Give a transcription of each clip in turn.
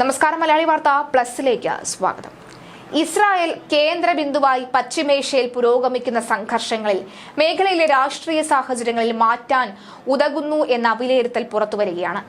നമസ്കാരം മലയാളി വാർത്ത പ്ലസിലേക്ക് സ്വാഗതം. ഇസ്രായേൽ കേന്ദ്ര ബിന്ദുവായി പശ്ചിമേഷ്യയിൽ പുരോഗമിക്കുന്ന സംഘർഷങ്ങളിൽ മേഖലയിലെ രാഷ്ട്രീയ സാഹചര്യങ്ങളിൽ മാറ്റാൻ ഉതകുന്നു എന്ന വിലയിരുത്തൽ പുറത്തുവരികയാണ്.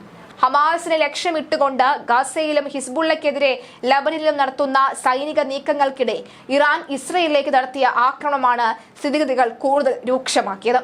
ഹമാസിനെ ലക്ഷ്യമിട്ടുകൊണ്ട് ഗാസയിലും ഹിസ്ബുള്ളക്കെതിരെ ലബനിലും നടത്തുന്ന സൈനിക നീക്കങ്ങൾക്കിടെ ഇറാൻ ഇസ്രയേലിലേക്ക് നടത്തിയ ആക്രമണമാണ് സ്ഥിതിഗതികൾ കൂടുതൽ രൂക്ഷമാക്കിയത്.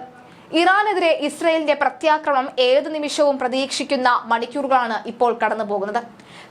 ഇറാനെതിരെ ഇസ്രയേലിന്റെ പ്രത്യാക്രമണം ഏതു നിമിഷവും പ്രതീക്ഷിക്കുന്ന മണിക്കൂറുകളാണ് ഇപ്പോൾ കടന്നുപോകുന്നത്.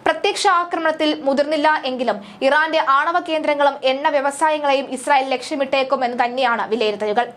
പ്രത്യക്ഷ ആക്രമണത്തിൽ മുതിർന്നില്ല എങ്കിലും ഇറാന്റെ ആണവ കേന്ദ്രങ്ങളും എണ്ണ വ്യവസായങ്ങളെയും ഇസ്രായേൽ ലക്ഷ്യമിട്ടേക്കും എന്ന് തന്നെയാണ് വിലയിരുത്തലുകൾ.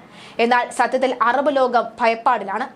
എന്നാൽ സത്യത്തിൽ അറബ് ലോകം ഭയപ്പാടിലാണ്.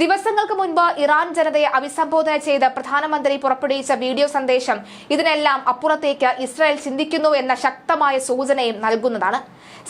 ദിവസങ്ങൾക്ക് മുൻപ് ഇറാൻ ജനതയെ അഭിസംബോധന ചെയ്ത് പ്രധാനമന്ത്രി പുറപ്പെടുവിച്ച വീഡിയോ സന്ദേശം ഇതിനെല്ലാം അപ്പുറത്തേക്ക് ഇസ്രായേൽ ചിന്തിക്കുന്നു എന്ന ശക്തമായ സൂചനയും നൽകുന്നതാണ്.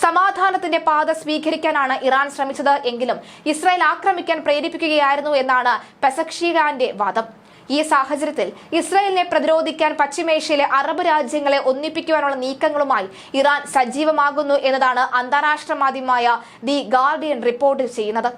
സമാധാനത്തിന്റെ പാത സ്വീകരിക്കാനാണ് ഇറാൻ ശ്രമിച്ചത് എങ്കിലും ഇസ്രായേൽ ആക്രമിക്കാൻ പ്രേരിപ്പിക്കുകയായിരുന്നു എന്നാണ് പെസക്ഷിഖാന്റെ വാദം. ഈ സാഹചര്യത്തിൽ ഇസ്രായേലിനെ പ്രതിരോധിക്കാൻ പശ്ചിമേഷ്യയിലെ അറബ് രാജ്യങ്ങളെ ഒന്നിപ്പിക്കുവാനുള്ള നീക്കങ്ങളുമായി ഇറാൻ സജീവമാകുന്നു എന്നതാണ് അന്താരാഷ്ട്ര മാധ്യമമായ ദി ഗാർഡിയൻ റിപ്പോർട്ട് ചെയ്യുന്നത്.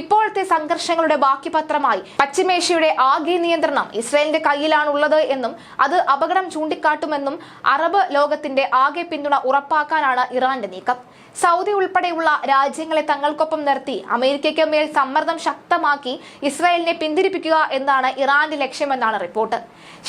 ഇപ്പോഴത്തെ സംഘർഷങ്ങളുടെ ബാക്കി പത്രമായി പശ്ചിമേഷ്യയുടെ ആകെ നിയന്ത്രണം ഇസ്രായേലിന്റെ കയ്യിലാണുള്ളത് എന്നും അത് അപകടം ചൂണ്ടിക്കാട്ടുമെന്നും അറബ് ലോകത്തിന്റെ ആകെ പിന്തുണ ഉറപ്പാക്കാനാണ് ഇറാന്റെ നീക്കം. സൗദി ഉൾപ്പെടെയുള്ള രാജ്യങ്ങളെ തങ്ങൾക്കൊപ്പം നിർത്തി അമേരിക്കയ്ക്ക് മേൽ സമ്മർദ്ദം ശക്തമാക്കി ഇസ്രായേലിനെ പിന്തിരിപ്പിക്കുക എന്നാണ് ഇറാന്റെ ലക്ഷ്യമെന്നാണ് റിപ്പോർട്ട്.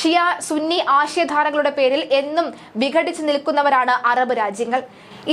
ഷിയ സുന്നി ആശയധാരകളുടെ പേരിൽ എന്നും വിഘടിച്ചു നിൽക്കുന്നവരാണ് അറബ് രാജ്യങ്ങൾ.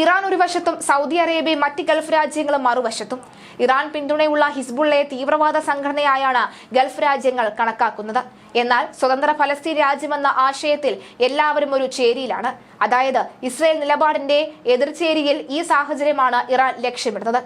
ഇറാൻ ഒരു വശത്തും സൗദി അറേബ്യയും മറ്റ് ഗൾഫ് രാജ്യങ്ങളും മറുവശത്തും. ഇറാൻ പിന്തുണയുള്ള ഹിസ്ബുള്ളയെ തീവ്രവാദ സംഘടനയായാണ് ഗൾഫ് രാജ്യങ്ങൾ കണക്കാക്കുന്നത്. എന്നാൽ സ്വതന്ത്ര ഫലസ്തീൻ രാജ്യമെന്ന ആശയത്തിൽ എല്ലാവരും ഒരു ചേരിയിലാണ്. അതായത് ഇസ്രായേൽ നിലപാടിന്റെ എതിർചേരിയിൽ ഈ സാഹചര്യമാണ് ഇറാൻ ലക്ഷ്യമിടുന്നത്.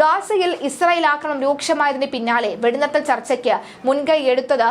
ഗാസയിൽ ഇസ്രായേൽ ആക്രമണം രൂക്ഷമായതിന് പിന്നാലെ വെടിനിർത്തൽ ചർച്ചയ്ക്ക് മുൻകൈ എടുത്തത്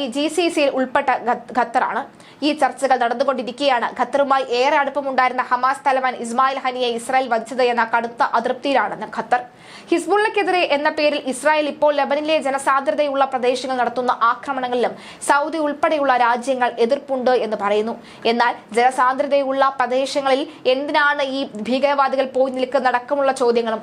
ഈ ജി സി സിയിൽ ഉൾപ്പെട്ട ഖത്തറാണ്. ഈ ചർച്ചകൾ നടന്നുകൊണ്ടിരിക്കുകയാണ് ഖത്തറുമായി ഏറെ അടുപ്പമുണ്ടായിരുന്ന ഹമാസ് തലവൻ ഇസ്മായിൽ ഹനിയെ ഇസ്രായേൽ വധിച്ചത് എന്ന കടുത്ത അതൃപ്തിയിലാണെന്ന് ഖത്തർ. ഹിസ്ബുള്ളക്കെതിരെ എന്ന പേരിൽ ഇസ്രായേൽ ഇപ്പോൾ ലബനിലെ ജനസാന്ദ്രതയുള്ള പ്രദേശങ്ങൾ നടത്തുന്ന ആക്രമണങ്ങളിലും സൗദി ഉൾപ്പെടെയുള്ള രാജ്യങ്ങൾ എതിർപ്പുണ്ട് എന്ന് പറയുന്നു. എന്നാൽ ജനസാന്ദ്രതയുള്ള പ്രദേശങ്ങളിൽ എന്തിനാണ് ഈ ഭീകരവാദികൾ പോയി നിൽക്കുന്നതടക്കമുള്ള ചോദ്യങ്ങളും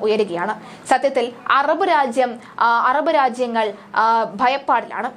ഉയരുകയാണ്. സത്യത്തിൽ അറബ് രാജ്യം അറബ് രാജ്യങ്ങൾ ഭയപ്പാടിലാണ്.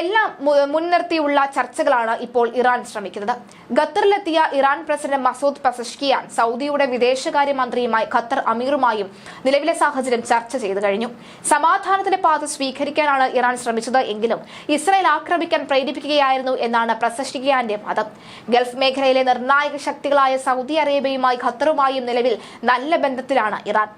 എല്ലാം മുൻനിർത്തിയുള്ള ചർച്ചകളാണ് ഇപ്പോൾ ഇറാൻ ശ്രമിക്കുന്നത്. ഖത്തറിലെത്തിയ ഇറാൻ പ്രസിഡന്റ് മസൂദ് പസഷ്കിയാൻ സൗദിയുടെ വിദേശകാര്യമന്ത്രിയുമായി ഖത്തർ അമീറുമായും നിലവിലെ സാഹചര്യം ചർച്ച ചെയ്തു കഴിഞ്ഞു. സമാധാനത്തിന്റെ പാത സ്വീകരിക്കാനാണ് ഇറാൻ ശ്രമിച്ചത് എങ്കിലും ഇസ്രായേൽ ആക്രമിക്കാൻ പ്രേരിപ്പിക്കുകയായിരുന്നു എന്നാണ് പ്രസഷ്കിയാന്റെ വാദം ഗൾഫ് മേഖലയിലെ നിർണായക ശക്തികളായ സൗദി അറേബ്യയുമായി ഖത്തറുമായും നിലവിൽ നല്ല ബന്ധത്തിലാണ് ഇറാൻ.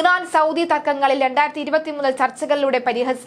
ഇറാൻ സൗദി തർക്കങ്ങളിൽ രണ്ടായിരത്തി ഇരുപത്തി മുതൽ ചർച്ചകളിലൂടെ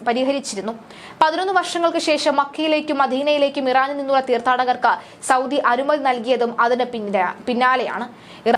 പരിഹരിച്ചിരുന്നു. പതിനൊന്ന് വർഷങ്ങൾക്ക് ശേഷം മക്കയിലേക്കും മദീനയിലേക്കും ഇറാനിൽ നിന്നുള്ള തീർത്ഥാടകർക്ക് സൗദി അനുമതി നൽകിയതും അതിന് പിന്നാലെയാണ്.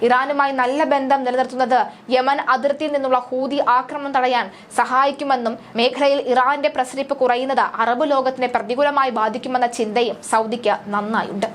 ഇറാനുമായി നല്ല ബന്ധം നിലനിർത്തുന്നത് യമൻ അതിർത്തിയിൽ നിന്നുള്ള ഹൂതി ആക്രമണം തടയാൻ സഹായിക്കുമെന്നും മേഖലയിൽ ഇറാന്റെ പ്രസരിപ്പ് കുറയുന്നത് അറബ് ലോകത്തിനെ പ്രതികൂലമായി ബാധിക്കുമെന്ന ചിന്തയും സൗദിക്ക് നന്നായുണ്ട്.